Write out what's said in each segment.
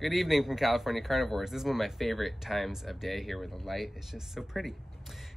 Good evening from California Carnivores. This is one of my favorite times of day here where the light is just so pretty.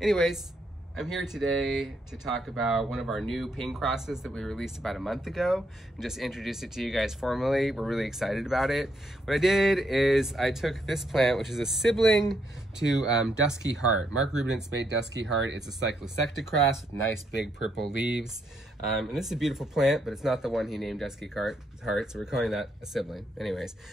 Anyways, I'm here today to talk about one of our new ping crosses that we released about a month ago and just introduce it to you guys formally. We're really excited about it. What I did is I took this plant, which is a sibling to um, Dusky Heart. Mark Rubinitz made Dusky Heart. It's a cyclosecta cross, with nice big purple leaves. Um, and this is a beautiful plant, but it's not the one he named Dusky Heart, so we're calling that a sibling. Anyways,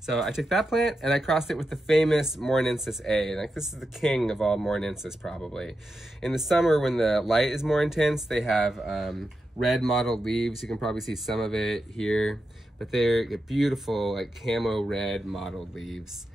so I took that plant and I crossed it with the famous Moranensis A. Like this is the king of all Moranensis probably. In the summer when the light is more intense, they have um, red mottled leaves. You can probably see some of it here, but they're beautiful like camo red mottled leaves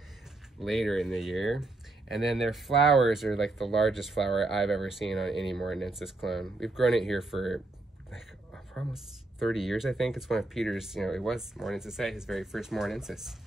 later in the year. And then their flowers are like the largest flower I've ever seen on any Moranensis clone. We've grown it here for like for almost 30 years, I think. It's one of Peter's, you know, it was Moranensis A, his very first Moranensis.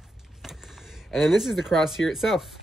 And then this is the cross here itself.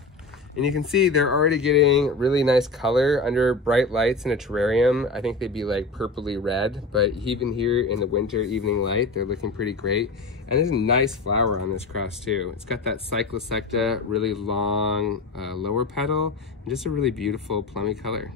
And you can see they're already getting really nice color under bright lights in a terrarium. I think they'd be like purpley red, but even here in the winter evening light, they're looking pretty great. And there's a nice flower on this cross too. It's got that cyclosecta, really long uh, lower petal, and just a really beautiful plummy color.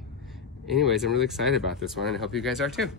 Anyways, I'm really excited about this one and I hope you guys are too.